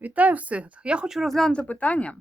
Вітаю всіх! Я хочу розглянути питання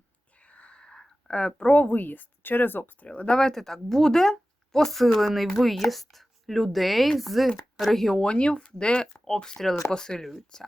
е, про виїзд через обстріли. Давайте так. Буде посилений виїзд людей з регіонів, де обстріли посилюються.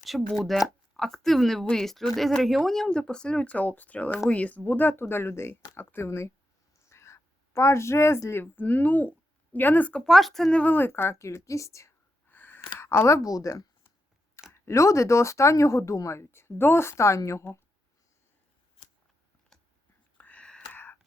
Чи буде активний виїзд людей з регіонів, де посилюються обстріли? Виїзд буде туди людей активний. Пажезлів, ну, я не скажу, це невелика кількість, але буде. Люди до останнього думають. До останнього.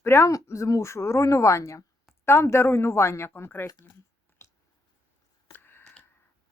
Прям змушую. Руйнування. Там, де руйнування конкретні.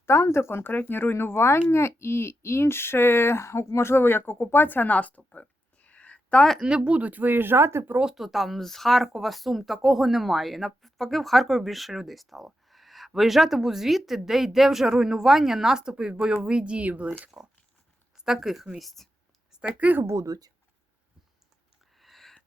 Там, де конкретні руйнування і інше, можливо, як окупація, наступи. Та не будуть виїжджати просто там з Харкова, Сум, такого немає. Навпаки, в Харкові більше людей стало. Виїжджати будуть звідти, де йде вже руйнування, наступи і бойові дії близько. З таких місць. З таких будуть.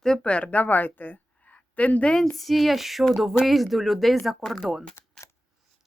Тепер давайте. Тенденція щодо виїзду людей за кордон.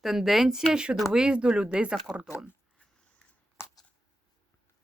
Тенденція щодо виїзду людей за кордон.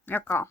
Яка?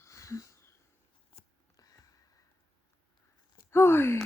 Ой,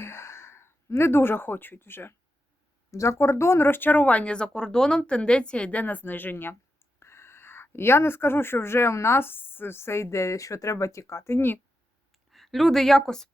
не дуже хочуть вже. За кордон, розчарування за кордоном, тенденція йде на зниження. Я не скажу, що вже в нас все йде, що треба тікати. Ні. Люди якось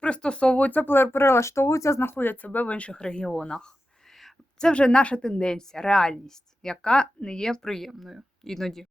пристосовуються, прилаштовуються, знаходять себе в інших регіонах. Це вже наша тенденція, реальність, яка не є приємною іноді.